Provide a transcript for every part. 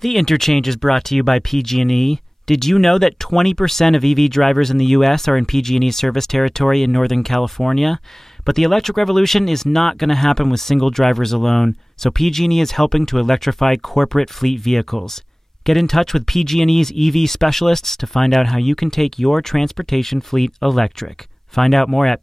The interchange is brought to you by PG&E. Did you know that 20% of EV drivers in the US are in PG&E service territory in Northern California? But the electric revolution is not going to happen with single drivers alone, so PG&E is helping to electrify corporate fleet vehicles. Get in touch with PG&E's EV specialists to find out how you can take your transportation fleet electric. Find out more at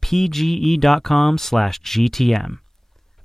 pge.com/gtm.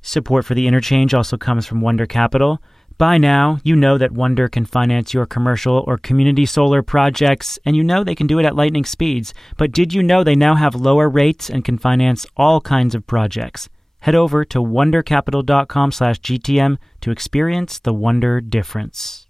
Support for the interchange also comes from Wunder Capital. By now, you know that Wunder can finance your commercial or community solar projects, and you know they can do it at lightning speeds. But did you know they now have lower rates and can finance all kinds of projects? Head over to wundercapital.com/gtm to experience the Wunder difference.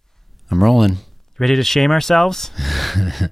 I'm rolling. Ready to shame ourselves?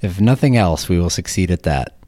If nothing else, we will succeed at that.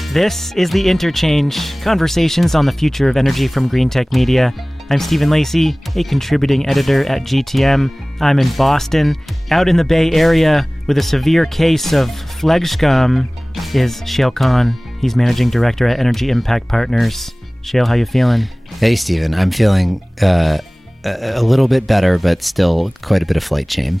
This is the Interchange Conversations on the Future of Energy from Greentech Media. I'm Stephen Lacey, a contributing editor at GTM. I'm in Boston. Out in the Bay Area with a severe case of flygskam is Shayle Kann. He's managing director at Energy Impact Partners. Shayle, how you feeling? Hey, Stephen. I'm feeling uh, a little bit better, but still quite a bit of flight shame.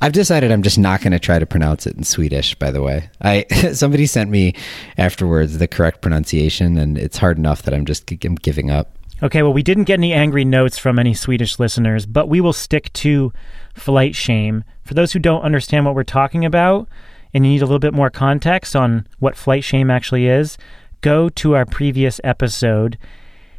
I've decided I'm just not going to try to pronounce it in Swedish. By the way, I somebody sent me afterwards the correct pronunciation, and it's hard enough that I'm just I'm giving up. Okay, well, we didn't get any angry notes from any Swedish listeners, but we will stick to flight shame. For those who don't understand what we're talking about and you need a little bit more context on what flight shame actually is, go to our previous episode.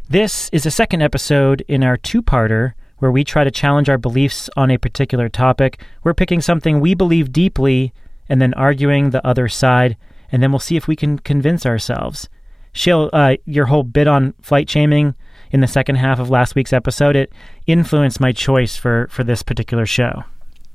This is a second episode in our two parter where we try to challenge our beliefs on a particular topic. We're picking something we believe deeply and then arguing the other side, and then we'll see if we can convince ourselves. Shayle, uh, your whole bit on flight shaming in the second half of last week's episode, it influenced my choice for, for this particular show.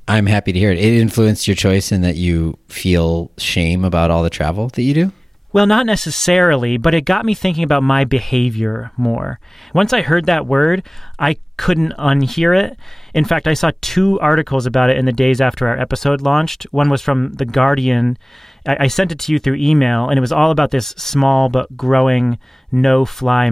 I'm happy to hear it. It influenced your choice in that you feel shame about all the travel that you do? Well, not necessarily, but it got me thinking about my behavior more. Once I heard that word, I couldn't unhear it. In fact, I saw two articles about it in the days after our episode launched. One was from The Guardian. I, I sent it to you through email, and it was all about this small but growing no fly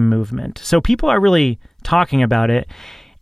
movement. So people are really talking about it,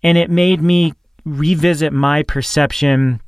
and it made me revisit my perception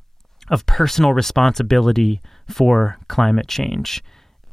of personal responsibility for climate change.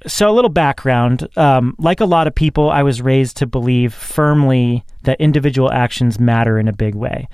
So, a little background. Um, like a lot of people, I was raised to believe firmly that individual actions matter in a big way.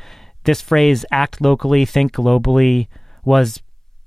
This phrase, act locally, think globally, was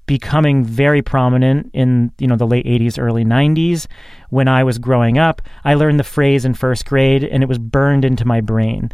becoming very prominent in you know the late 80s early 90s when i was growing up i learned the phrase in first grade and it was burned into my brain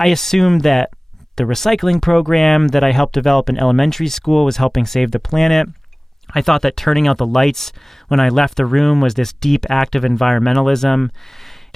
i assumed that the recycling program that i helped develop in elementary school was helping save the planet I thought that turning out the lights when I left the room was this deep act of environmentalism.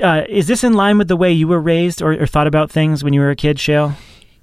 Uh, is this in line with the way you were raised or, or thought about things when you were a kid, Shayle?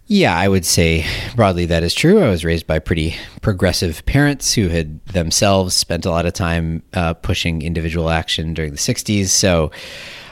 Yeah, I would say broadly that is true. I was raised by pretty progressive parents who had themselves spent a lot of time uh, pushing individual action during the 60s. So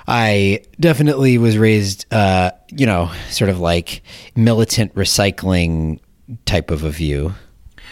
I definitely was raised, uh, you know, sort of like militant recycling type of a view.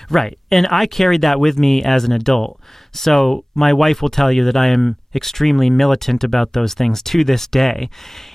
Right. And I carried that with me as an adult. So my wife will tell you that I am extremely militant about those things to this day.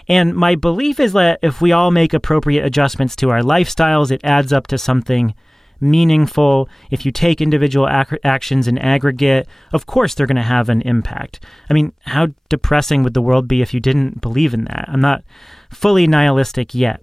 And my belief is that if we all make appropriate adjustments to our lifestyles, it adds up to something meaningful. If you take individual ac- actions in aggregate, of course they're going to have an impact. I mean, how depressing would the world be if you didn't believe in that? I'm not fully nihilistic yet.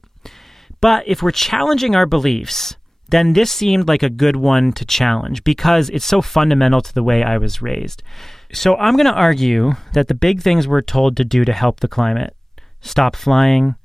But if we're challenging our beliefs, then this seemed like a good one to challenge because it's so fundamental to the way I was raised. So I'm going to argue that the big things we're told to do to help the climate stop flying,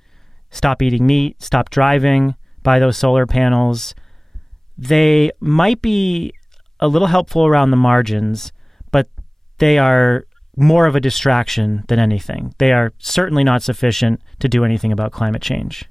stop eating meat, stop driving, buy those solar panels they might be a little helpful around the margins, but they are more of a distraction than anything. They are certainly not sufficient to do anything about climate change.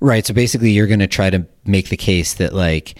Right. So basically, you're going to try to make the case that like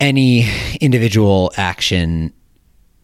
any individual action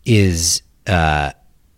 is uh,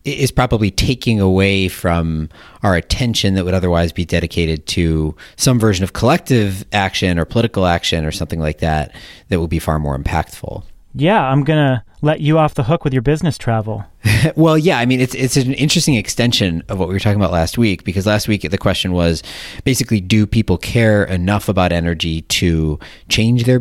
is probably taking away from our attention that would otherwise be dedicated to some version of collective action or political action or something like that that would be far more impactful. Yeah, I'm to let you off the hook with your business travel. well, yeah, I mean, it's it's an interesting extension of what we were talking about last week because last week the question was basically, do people care enough about energy to change their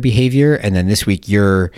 behavior? And then this week you're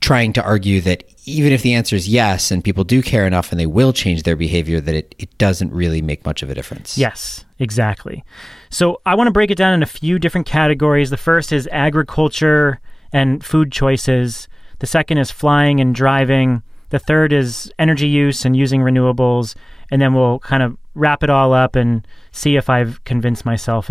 trying to argue that even if the answer is yes and people do care enough and they will change their behavior, that it, it doesn't really make much of a difference. Yes, exactly. So I want to break it down in a few different categories. The first is agriculture and food choices. The second is flying and driving. The third is energy use and using renewables. And then we'll kind of wrap it all up and see if I've convinced myself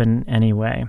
in any way.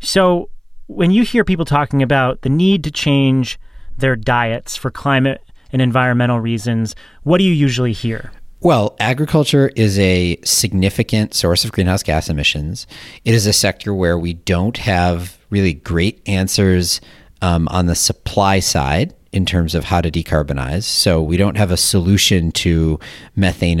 So, when you hear people talking about the need to change their diets for climate and environmental reasons, what do you usually hear? Well, agriculture is a significant source of greenhouse gas emissions. It is a sector where we don't have really great answers um, on the supply side in terms of how to decarbonize. So we don't have a solution to methane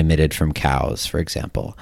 emitted from cows, for example.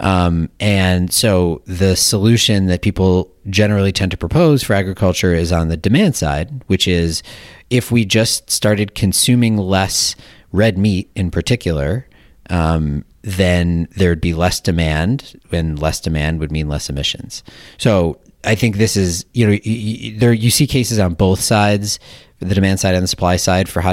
Um, and so the solution that people generally tend to propose for agriculture is on the demand side, which is if we just started consuming less red meat in particular, um, then there'd be less demand, and less demand would mean less emissions. So I think this is you know there you see cases on both sides, the demand side and the supply side, for how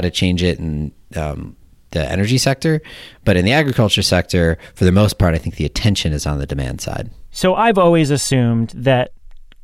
to change it and um, the energy sector. But in the agriculture sector, for the most part, I think the attention is on the demand side. So I've always assumed that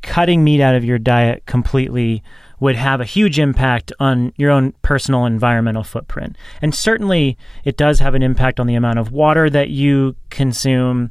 cutting meat out of your diet completely would have a huge impact on your own personal environmental footprint. And certainly it does have an impact on the amount of water that you consume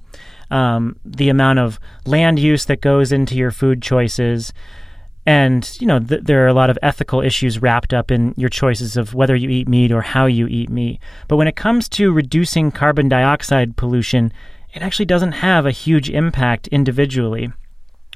um, the amount of land use that goes into your food choices. And, you know, th- there are a lot of ethical issues wrapped up in your choices of whether you eat meat or how you eat meat. But when it comes to reducing carbon dioxide pollution, it actually doesn't have a huge impact individually.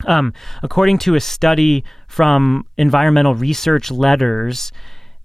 Um, according to a study from Environmental Research Letters,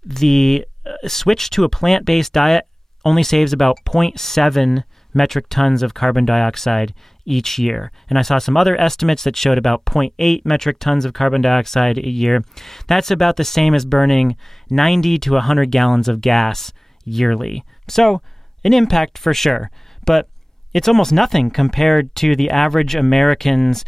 the uh, switch to a plant based diet only saves about 0.7 metric tons of carbon dioxide each year. And I saw some other estimates that showed about 0.8 metric tons of carbon dioxide a year. That's about the same as burning 90 to 100 gallons of gas yearly. So, an impact for sure. But it's almost nothing compared to the average American's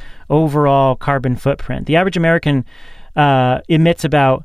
overall carbon footprint. The average American uh, emits about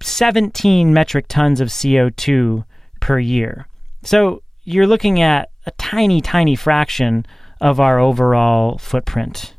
17 metric tons of CO2 per year. So you're looking at a tiny, tiny fraction of our overall footprint.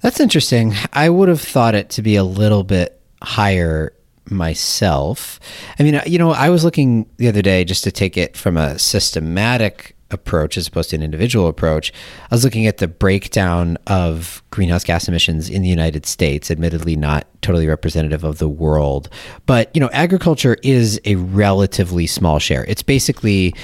That's interesting. I would have thought it to be a little bit higher myself. I mean, you know, I was looking the other day just to take it from a systematic approach as opposed to an individual approach. I was looking at the breakdown of greenhouse gas emissions in the United States, admittedly not totally representative of the world. But, you know, agriculture is a relatively small share. It's basically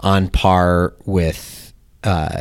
on par with uh,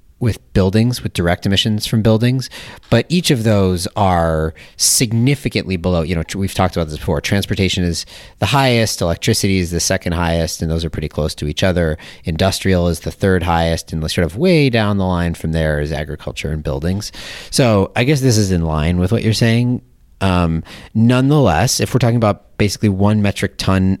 with buildings, with direct emissions from buildings, but each of those are significantly below. You know, we've talked about this before. Transportation is the highest, electricity is the second highest, and those are pretty close to each other. Industrial is the third highest, and sort of way down the line from there is agriculture and buildings. So I guess this is in line with what you're saying. Um, nonetheless, if we're talking about basically one metric ton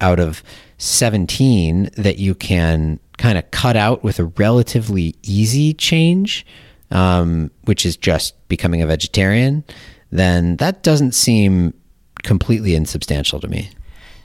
out of 17 that you can kind of cut out with a relatively easy change, um, which is just becoming a vegetarian, then that doesn't seem completely insubstantial to me.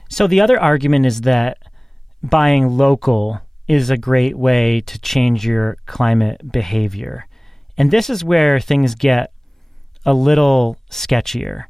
So the other argument is that buying local is a great way to change your climate behavior. And this is where things get a little sketchier.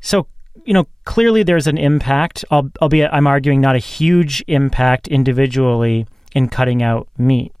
So, you know, clearly there's an impact, albeit I'm arguing not a huge impact individually in cutting out meat.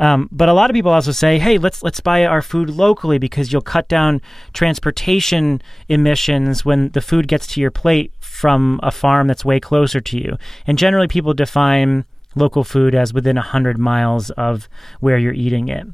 Um, but a lot of people also say, "Hey, let's let's buy our food locally because you'll cut down transportation emissions when the food gets to your plate from a farm that's way closer to you." And generally, people define local food as within hundred miles of where you're eating it.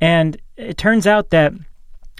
And it turns out that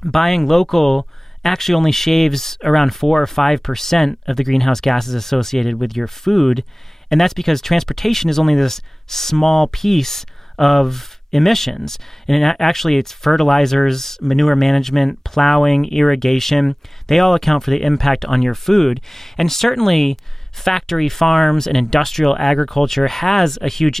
buying local actually only shaves around four or five percent of the greenhouse gases associated with your food and that's because transportation is only this small piece of emissions. And actually, it's fertilizers, manure management, plowing, irrigation. They all account for the impact on your food. And certainly, factory farms and industrial agriculture has a huge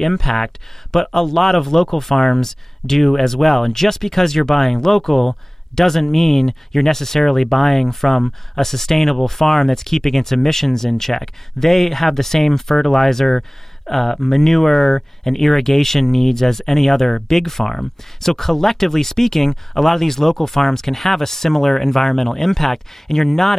impact, but a lot of local farms do as well. And just because you're buying local doesn't mean you're necessarily buying from a sustainable farm that's keeping its emissions in check. They have the same fertilizer, uh, manure, and irrigation needs as any other big farm. So, collectively speaking, a lot of these local farms can have a similar environmental impact, and you're not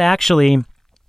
actually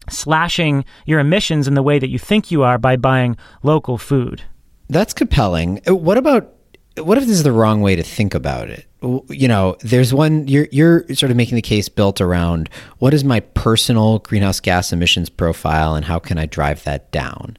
slashing your emissions in the way that you think you are by buying local food. That's compelling. Uh, what about what if this is the wrong way to think about it? You know, there's one you're you're sort of making the case built around what is my personal greenhouse gas emissions profile and how can I drive that down?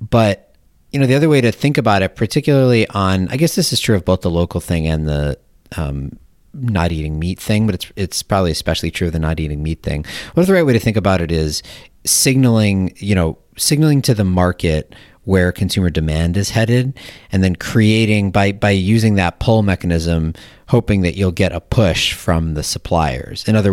But you know, the other way to think about it, particularly on, I guess this is true of both the local thing and the um, not eating meat thing, but it's it's probably especially true of the not eating meat thing. What if the right way to think about it is signaling, you know, signaling to the market where consumer demand is headed and then creating by by using that pull mechanism hoping that you'll get a push from the suppliers. In other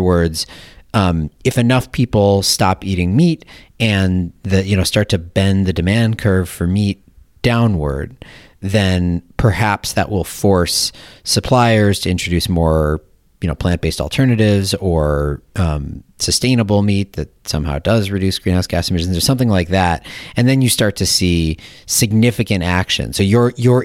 words um, if enough people stop eating meat and the you know start to bend the demand curve for meat downward then perhaps that will force suppliers to introduce more you know plant-based alternatives or um, sustainable meat that somehow does reduce greenhouse gas emissions or something like that. And then you start to see significant action. So your your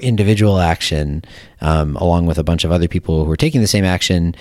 individual action um, along with a bunch of other people who are taking the same action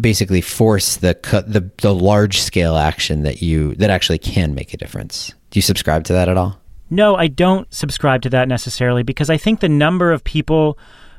basically force the the, the large scale action that you that actually can make a difference. Do you subscribe to that at all? No i don't subscribe to that necessarily because i think the number of people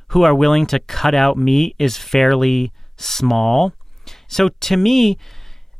who are willing to cut out meat is fairly small. So to me,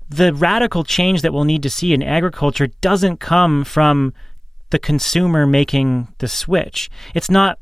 the radical change that we'll need to see in agriculture doesn't come from the consumer making the switch. It's not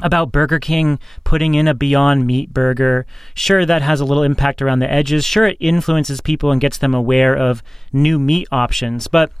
about Burger King putting in a Beyond Meat burger. Sure, that has a little impact around the edges. Sure, it influences people and gets them aware of new meat options. But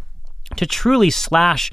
to truly slash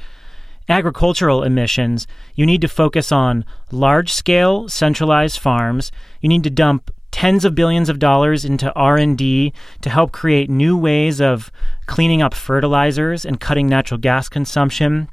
agricultural emissions, you need to focus on large scale centralized farms. You need to dump tens of billions of dollars into R&D to help create new ways of cleaning up fertilizers and cutting natural gas consumption,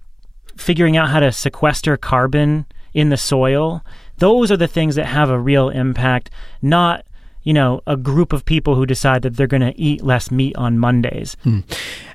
figuring out how to sequester carbon in the soil. Those are the things that have a real impact, not you know, a group of people who decide that they're going to eat less meat on Mondays. Hmm.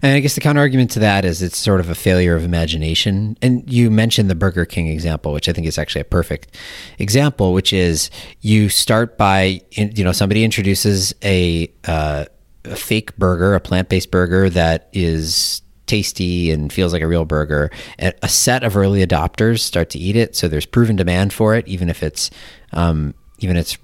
And I guess the counter argument to that is it's sort of a failure of imagination. And you mentioned the Burger King example, which I think is actually a perfect example, which is you start by, you know, somebody introduces a, uh, a fake burger, a plant based burger that is tasty and feels like a real burger. A set of early adopters start to eat it, so there's proven demand for it, even if it's um, even it's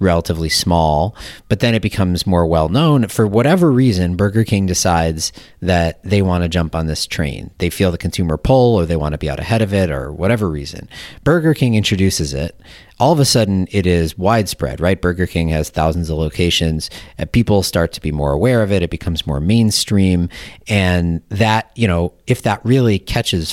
relatively small, but then it becomes more well known. For whatever reason, Burger King decides that they want to jump on this train. They feel the consumer pull or they want to be out ahead of it or whatever reason. Burger King introduces it. All of a sudden, it is widespread, right? Burger King has thousands of locations. And people start to be more aware of it. It becomes more mainstream. And that, you know, if that really catches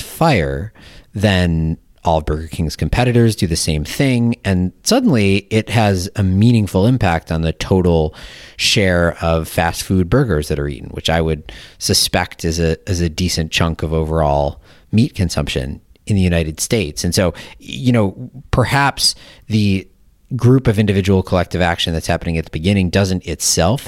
fire, then all of Burger King's competitors do the same thing. And suddenly it has a meaningful impact on the total share of fast food burgers that are eaten, which I would suspect is a, is a decent chunk of overall meat consumption in the United States. And so, you know, perhaps the group of individual collective action that's happening at the beginning doesn't itself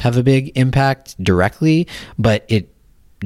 have a big impact directly, but it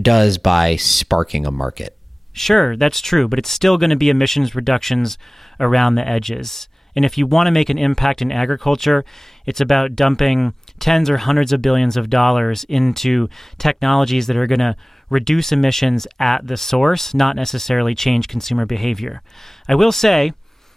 does by sparking a market. Sure, that's true, but it's still going to be emissions reductions around the edges. And if you want to make an impact in agriculture, it's about dumping tens or hundreds of billions of dollars into technologies that are going to reduce emissions at the source, not necessarily change consumer behavior. I will say,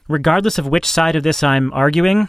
regardless of which side of this I'm arguing,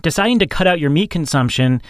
deciding to cut out your meat consumption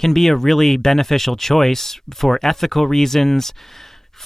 can be a really beneficial choice for ethical reasons,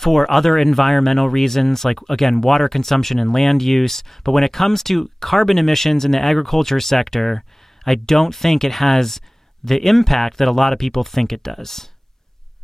for other environmental reasons, like again, water consumption and land use. But when it comes to carbon emissions in the agriculture sector, I don't think it has the impact that a lot of people think it does.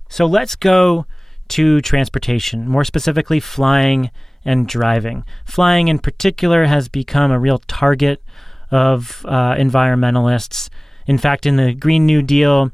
So let's go to transportation, more specifically, flying and driving. Flying, in particular, has become a real target of uh, environmentalists. In fact, in the Green New Deal,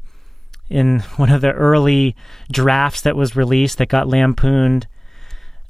in one of the early drafts that was released that got lampooned.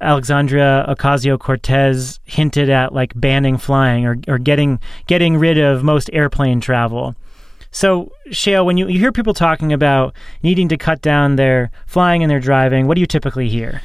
Alexandria Ocasio Cortez hinted at like banning flying or, or getting getting rid of most airplane travel. So, Shayle, when you, you hear people talking about needing to cut down their flying and their driving, what do you typically hear?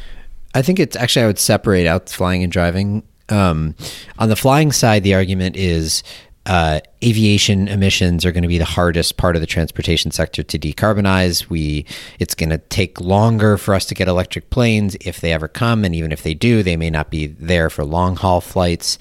I think it's actually, I would separate out flying and driving. Um, on the flying side, the argument is uh, aviation emissions are going to be the hardest part of the transportation sector to decarbonize. We it's going to take longer for us to get electric planes if they ever come, and even if they do, they may not be there for long haul flights.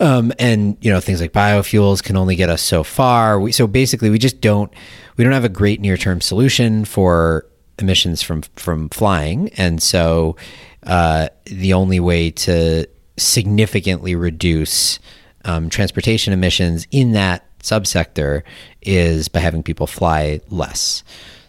Um, and you know things like biofuels can only get us so far. We, so basically, we just don't we don't have a great near term solution for emissions from from flying, and so uh, the only way to significantly reduce um, transportation emissions in that subsector is by having people fly less.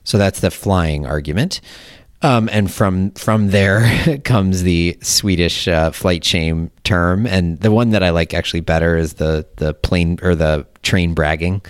So that's the flying argument. Um, and from from there comes the Swedish uh, flight shame term, and the one that I like actually better is the the plane or the train bragging,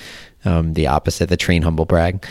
um, the opposite, the train humble brag.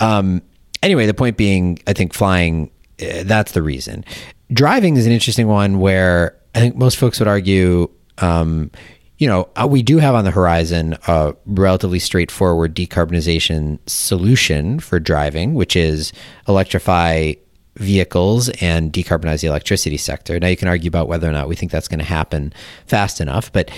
Um, anyway, the point being, I think flying uh, that's the reason. Driving is an interesting one where I think most folks would argue um, you know, uh, we do have on the horizon a relatively straightforward decarbonization solution for driving, which is electrify vehicles and decarbonize the electricity sector. Now, you can argue about whether or not we think that's going to happen fast enough, but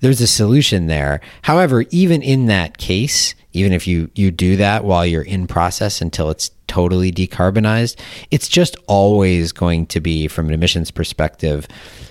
there's a solution there. However, even in that case, even if you, you do that while you're in process until it's totally decarbonized, it's just always going to be, from an emissions perspective,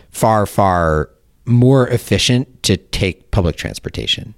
far, far more efficient to take public transportation.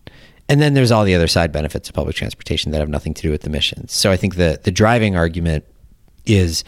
And then there's all the other side benefits of public transportation that have nothing to do with the emissions. So I think the the driving argument is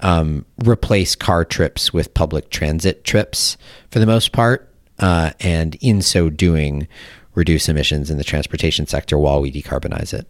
um, replace car trips with public transit trips for the most part, uh, and in so doing, reduce emissions in the transportation sector while we decarbonize it.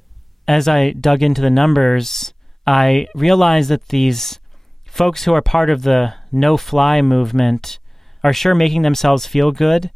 As I dug into the numbers, I realized that these folks who are part of the no fly movement are sure making themselves feel good.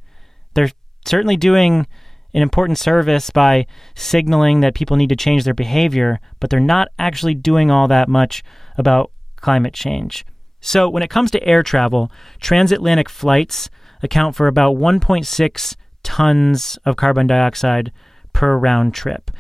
They're certainly doing an important service by signaling that people need to change their behavior, but they're not actually doing all that much about climate change. So, when it comes to air travel, transatlantic flights account for about 1.6 tons of carbon dioxide per round trip.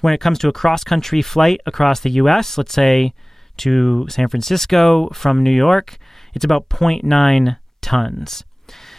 When it comes to a cross country flight across the US, let's say to San Francisco from New York, it's about 0.9 tons.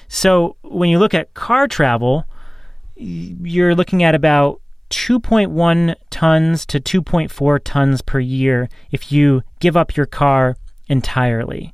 So when you look at car travel, you're looking at about 2.1 tons to 2.4 tons per year if you give up your car entirely.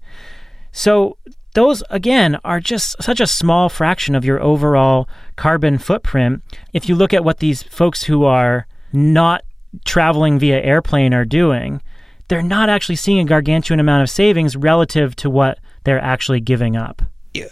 So those again are just such a small fraction of your overall carbon footprint. If you look at what these folks who are not traveling via airplane are doing, they're not actually seeing a gargantuan amount of savings relative to what they're actually giving up.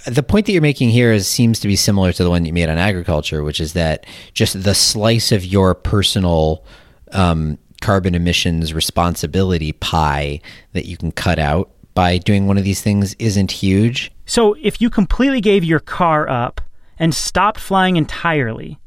The point that you're making here is seems to be similar to the one you made on agriculture, which is that just the slice of your personal um, carbon emissions responsibility pie that you can cut out by doing one of these things isn't huge. So if you completely gave your car up and stopped flying entirely,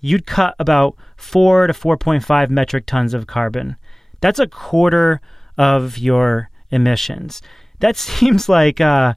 you'd cut about 4 to 4.5 metric tons of carbon. That's a quarter of your emissions that seems like uh,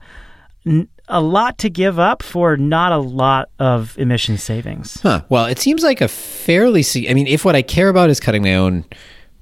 lot to give up for not a lot of emission savings. Huh. Well, it seems like a fairly. I mean, if what I care about is cutting my own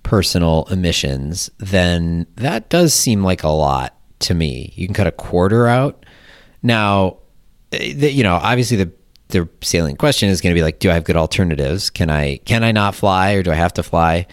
personal emissions, then that does seem like a lot to me. You can cut a quarter out. Now, eh, you know, obviously the the salient question is going to be like, do I have good alternatives? Can I can I not fly, or do I have to fly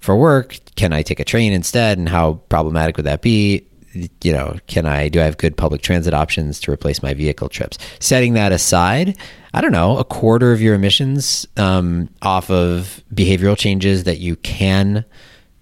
for work? Can I take a train instead? And how problematic would that be? You know, can I do I have good public transit options to replace my vehicle trips? Setting that aside, I don't know, a quarter of your emissions um, off of behavioral changes that you can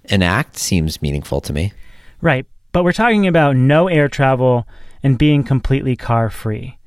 enact seems meaningful to me. Right, but we're talking about no air travel and being completely car free.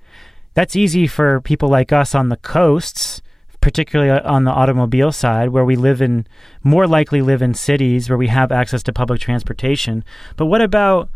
That's easy for people like us on the coasts particularly on the automobile side, where we live in more likely live in cities where we have access to public transportation. But what about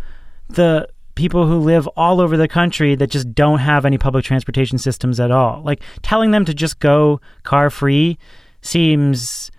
the people who live all over the country that just don't have any public transportation systems at all. Like telling them to just go car free seems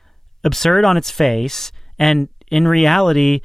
absurd on its face. And in reality,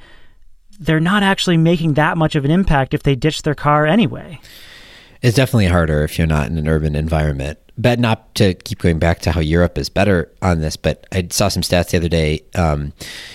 they're not actually making that much of an impact if they ditch their car anyway. It's definitely harder if you're not in an urban environment. But not to keep going back to how Europe is better on this, but I saw some stats the other day. Um,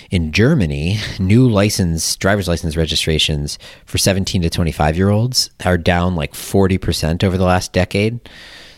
in Germany, new license, driver's license registrations for 17 to 25 year olds are down like 40% over the last decade.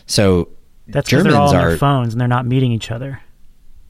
So That's they're all on their phones and they're not meeting each other.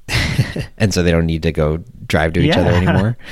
and so they don't need to go drive to each yeah. other anymore.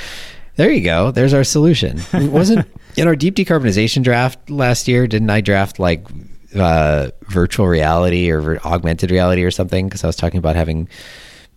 There you go. There's our solution. It wasn't in our deep decarbonization draft last year. Didn't I draft like uh, virtual reality or augmented reality or something? Because I was talking about having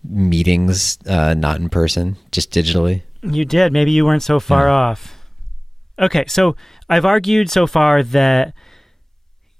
meetings uh, not in person, just digitally. You did. Maybe you weren't so far yeah. off. Okay, so I've argued so far that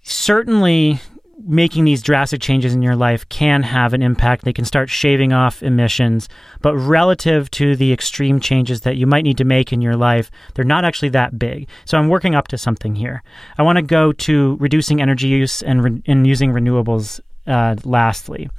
certainly making these drastic changes in your life can have an impact. They can start shaving off emissions, but relative to the extreme changes that you might need to make in your life, they're not actually that big. So I'm working up to something here. I want to go to reducing energy use and, re- and using renewables uh, lastly.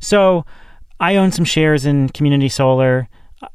So I own some shares in Community Solar.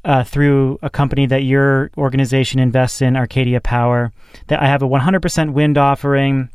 Uh, through a company that your organization invests in, Arcadia Power, that I have a 100% wind offering.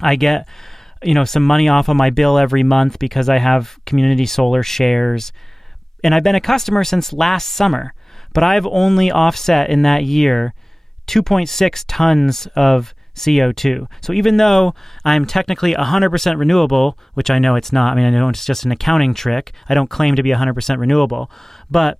I get you know some money off of my bill every month because I have community solar shares. And I've been a customer since last summer, but I've only offset in that year 2.6 tons of CO2. So even though I'm technically 100% renewable, which I know it's not, I mean, I know it's just an accounting trick. I don't claim to be 100% renewable. But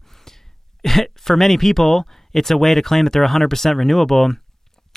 for many people, it's a way to claim that they're 100% renewable.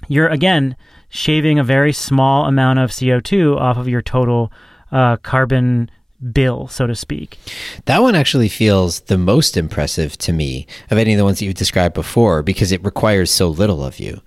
You're, again, shaving a very small amount of CO2 off of your total uh, carbon bill, so to speak. That one actually feels the most impressive to me of any of the ones that you've described before because it requires so little of you.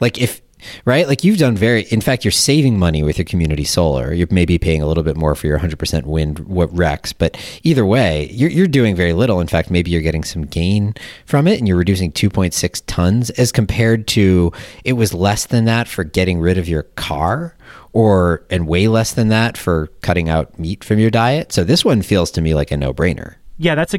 Like if right? Like you've done very, in fact, you're saving money with your community solar. You're maybe paying a little bit more for your 100% wind RECs, but either way, you're, you're doing very little. In fact, maybe you're getting some gain from it and you're reducing 2.6 tons as compared to it was less than that for getting rid of your car or, and way less than that for cutting out meat from your diet. So this one feels to me like a no brainer. Yeah, that's a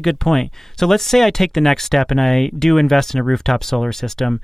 good point. So let's say I take the next step and I do invest in a rooftop solar system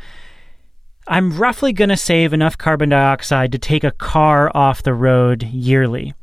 I'm roughly going to save enough carbon dioxide to take a car off the road yearly.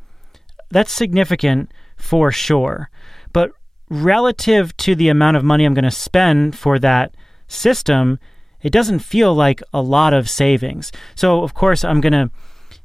That's significant for sure. But relative to the amount of money I'm going to spend for that system, it doesn't feel like a lot of savings. So, of course, I'm going to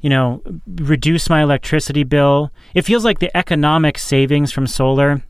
you know, reduce my electricity bill. It feels like the economic savings from solar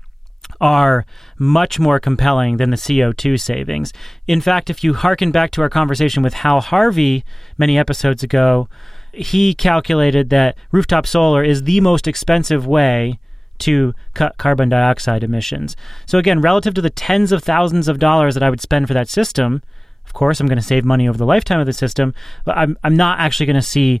are much more compelling than the CO2 savings. In fact, if you harken back to our conversation with Hal Harvey many episodes ago, he calculated that rooftop solar is the most expensive way to cut carbon dioxide emissions. So, again, relative to the tens of thousands of dollars that I would spend for that system, of course, I'm going to save money over the lifetime of the system, but I'm, I'm not actually going to see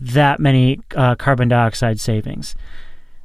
that many uh, carbon dioxide savings.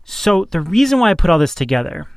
So, the reason why I put all this together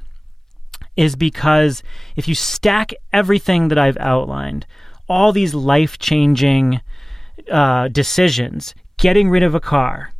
is because if you stack everything that I've outlined, all these life changing uh, decisions, getting rid of a car,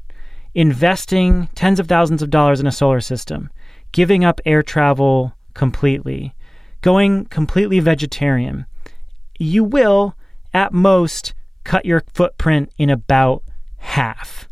investing tens of thousands of dollars in a solar system, giving up air travel completely, going completely vegetarian, you will, at most, cut your footprint in about half.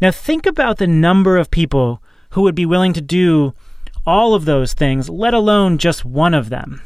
Now, think about the number of people who would be willing to do all of those things, let alone just one of them.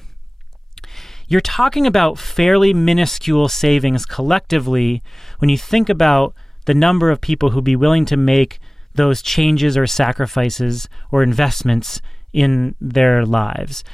You're talking about fairly minuscule savings collectively when you think about the number of people who'd be willing to make those changes or sacrifices or investments in their lives.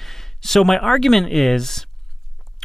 So, my argument is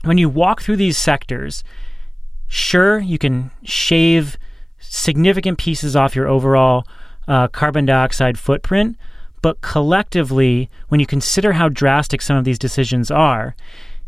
when you walk through these sectors, sure, you can shave significant pieces off your overall uh, carbon dioxide footprint, but collectively, when you consider how drastic some of these decisions are,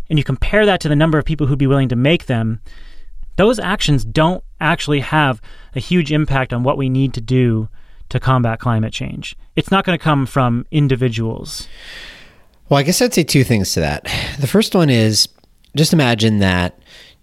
and you compare that to the number of people who'd be willing to make them, those actions don't actually have a huge impact on what we need to do to combat climate change. It's not going to come from individuals. Well, I guess I'd say two things to that. The first one is just imagine that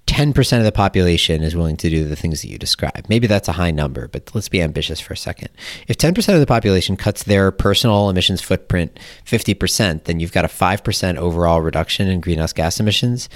10% of the population is willing to do the things that you describe. Maybe that's a high number, but let's be ambitious for a second. If 10% of the population cuts their personal emissions footprint 50%, then you've got a 5% overall reduction in greenhouse gas emissions.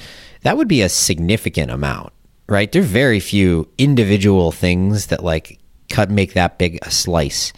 That would be a significant amount, right? There are very few individual things that like cut make that big a slice,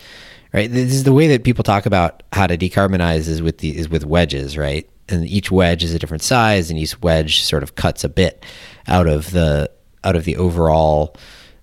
right? This is the way that people talk about how to decarbonize is with the is with wedges, right? And each wedge is a different size, and each wedge sort of cuts a bit out of the out of the overall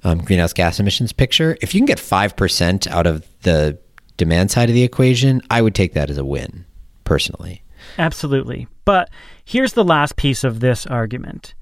um, greenhouse gas emissions picture. If you can get five percent out of the demand side of the equation, I would take that as a win, personally. Absolutely. But here's the last piece of this argument.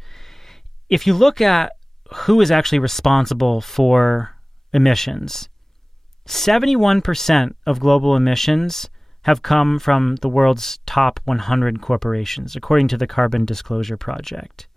If you look at who is actually responsible for emissions, 71% of global emissions have come from the world's top 100 corporations, according to the Carbon Disclosure Project.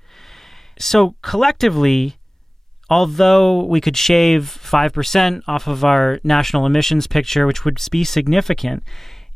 So collectively, although we could shave 5% off of our national emissions picture, which would be significant,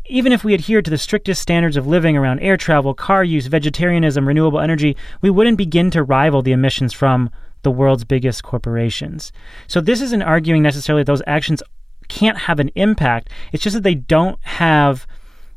even if we adhered to the strictest standards of living around air travel, car use, vegetarianism, renewable energy, we wouldn't begin to rival the emissions from the world's biggest corporations. So, this isn't arguing necessarily that those actions can't have an impact. It's just that they don't have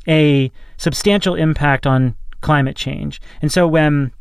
a substantial impact on climate change. And so, when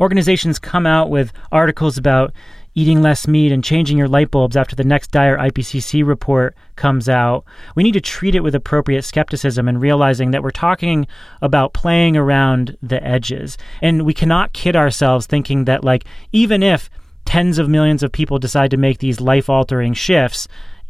organizations come out with articles about eating less meat and changing your light bulbs after the next dire IPCC report comes out. We need to treat it with appropriate skepticism and realizing that we're talking about playing around the edges. And we cannot kid ourselves thinking that, like, even if tens of millions of people decide to make these life altering shifts,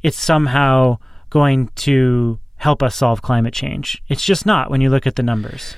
it's somehow going to help us solve climate change. It's just not when you look at the numbers.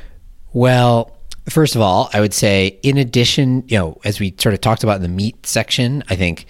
Well, First of all, I would say, in addition, you know, as we sort of talked about in the meat section, I think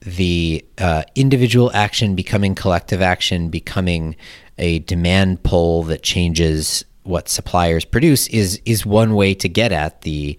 the uh, individual action becoming collective action, becoming a demand pull that changes what suppliers produce is is one way to get at the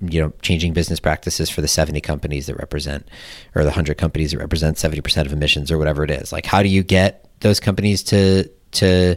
you know changing business practices for the 70 companies that represent or the 100 companies that represent 70% of emissions or whatever it is like how do you get those companies to to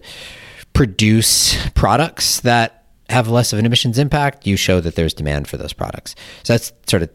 produce products that have less of an emissions impact, you show that there's demand for those products. So that's sort of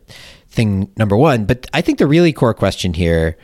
thing number one. But I think the really core question here,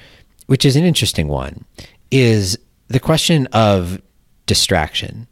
which is an interesting one, is the question of distraction.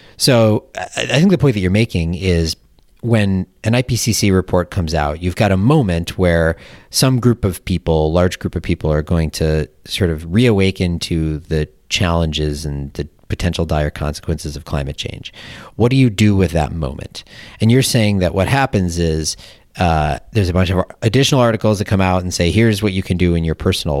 So I think the point that you're making is when an IPCC report comes out, you've got a moment where some group of people, large group of people, are going to sort of reawaken to the challenges and the potential dire consequences of climate change. What do you do with that moment? And you're saying that what happens is uh, there's a bunch of additional articles that come out and say, here's what you can do in your personal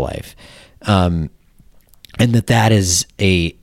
life. Um, and that that is a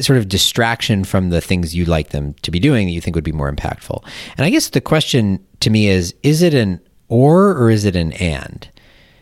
sort of distraction from the things you'd like them to be doing that you think would be more impactful. And I guess the question to me is, is it an or or is it an and?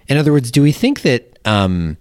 In other words, do we think that um,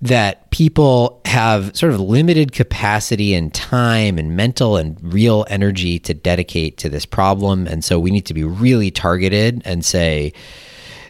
that people have sort of limited capacity and time and mental and real energy to dedicate to this problem and so we need to be really targeted and say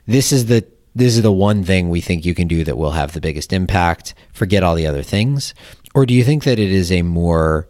this is the this is the one thing we think you can do that will have the biggest impact forget all the other things or do you think that it is a more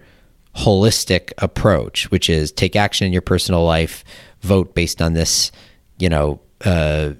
holistic approach which is take action in your personal life vote based on this you know uh,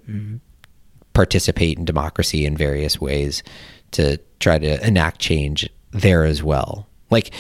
participate in democracy in various ways to try to enact change there as well? Like,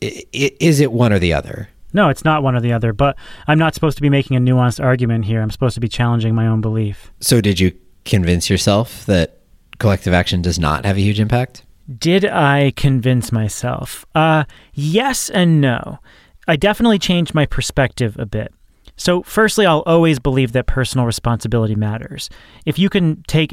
is it one or the other? No, it's not one or the other, but I'm not supposed to be making a nuanced argument here. I'm supposed to be challenging my own belief. So, did you convince yourself that collective action does not have a huge impact? Did I convince myself? Uh, yes and no. I definitely changed my perspective a bit. So, firstly, I'll always believe that personal responsibility matters. If you can take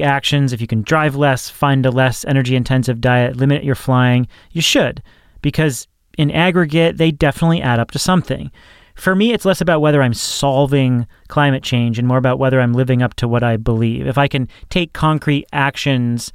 actions, if you can drive less, find a less energy intensive diet, limit your flying, you should, because in aggregate, they definitely add up to something. For me, it's less about whether I'm solving climate change and more about whether I'm living up to what I believe. If I can take concrete actions,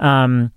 um,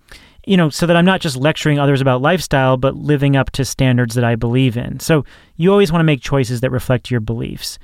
you know, so that I'm not just lecturing others about lifestyle, but living up to standards that I believe in. So you always want to make choices that reflect your beliefs.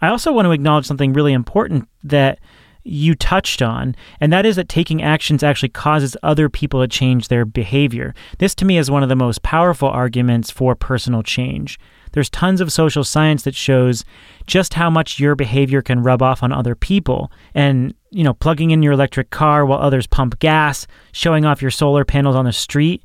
I also want to acknowledge something really important that you touched on, and that is that taking actions actually causes other people to change their behavior. This to me is one of the most powerful arguments for personal change. There's tons of social science that shows just how much your behavior can rub off on other people. And, you know, plugging in your electric car while others pump gas, showing off your solar panels on the street,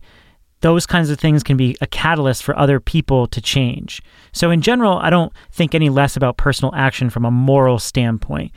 those kinds of things can be a catalyst for other people to change. So, in general, I don't think any less about personal action from a moral standpoint.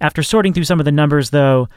After sorting through some of the numbers, though,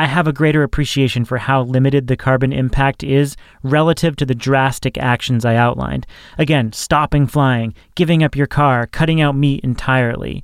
I have a greater appreciation for how limited the carbon impact is relative to the drastic actions I outlined. Again, stopping flying, giving up your car, cutting out meat entirely.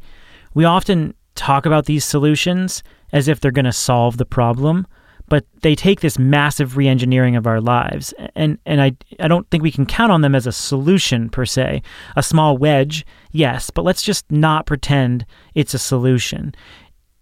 We often talk about these solutions as if they're going to solve the problem, but they take this massive re-engineering of our lives and and I I don't think we can count on them as a solution per se. A small wedge, yes, but let's just not pretend it's a solution.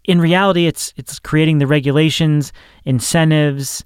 In reality, it's it's creating the regulations, incentives,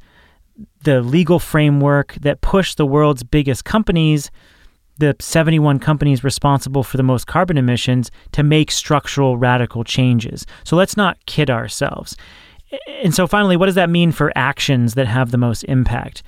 the legal framework that push the world's biggest companies the 71 companies responsible for the most carbon emissions to make structural radical changes. So let's not kid ourselves. And so, finally, what does that mean for actions that have the most impact?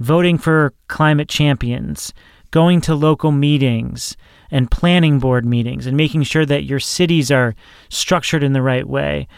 Voting for climate champions, going to local meetings and planning board meetings, and making sure that your cities are structured in the right way,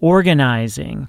organizing.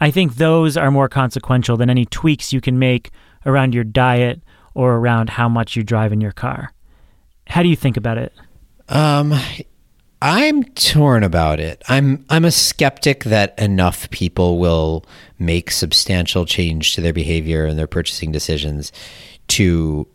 I think those are more consequential than any tweaks you can make around your diet or around how much you drive in your car. How do you think about it? Um, I'm torn about it. I'm I'm a skeptic that enough people will make substantial change to their behavior and their purchasing decisions to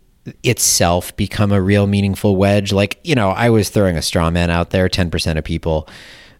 itself become a real meaningful wedge. Like, you know, I was throwing a straw man out there, 10% of people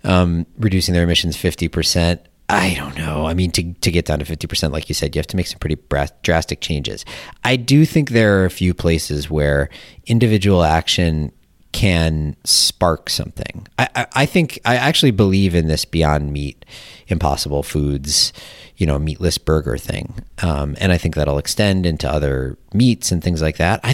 um, reducing their emissions 50%. I don't know. I mean, to, to get down to 50%, like you said, you have to make some pretty drastic changes. I do think there are a few places where individual action can spark something. I, I, I, think I actually believe in this Beyond Meat, Impossible Foods, you know, meatless burger thing, um, and I think that'll extend into other meats and things like that. I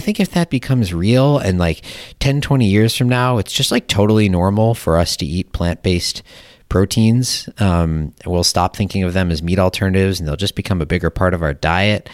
think if that becomes real and like 10, 20 years from now, it's just like totally normal for us to eat plant based proteins. Um, we'll stop thinking of them as meat alternatives, and they'll just become a bigger part of our diet.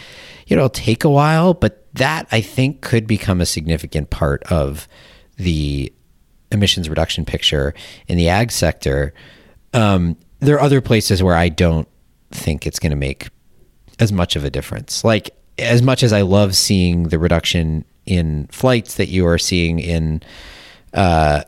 You know, it'll take a while, but that I think could become a significant part of the emissions reduction picture in the ag sector, um, there are other places where I don't think it's going to make as much of a difference. Like as much as I love seeing the reduction in flights that you are seeing in uh,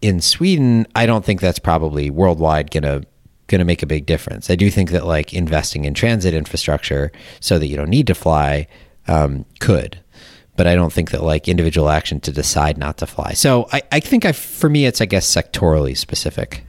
in Sweden, I don't think that's probably worldwide going to going to make a big difference. I do think that like investing in transit infrastructure so that you don't need to fly um, could but I don't think that like individual action to decide not to fly. So I, I think I, for me, it's I guess sectorally specific.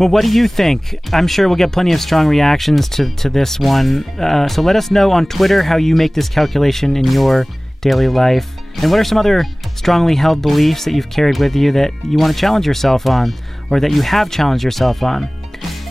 Well, what do you think? I'm sure we'll get plenty of strong reactions to, to this one. Uh, so let us know on Twitter how you make this calculation in your daily life. And what are some other strongly held beliefs that you've carried with you that you want to challenge yourself on or that you have challenged yourself on?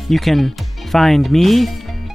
You can find me,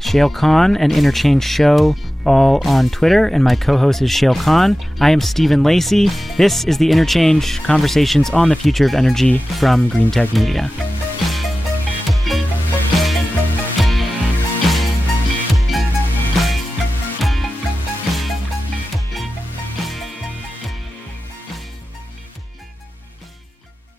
Shayle Kann, and Interchange Show all on Twitter, and my co host is Shayle Kann. I am Stephen Lacey. This is the Interchange Conversations on the Future of Energy from Greentech Media.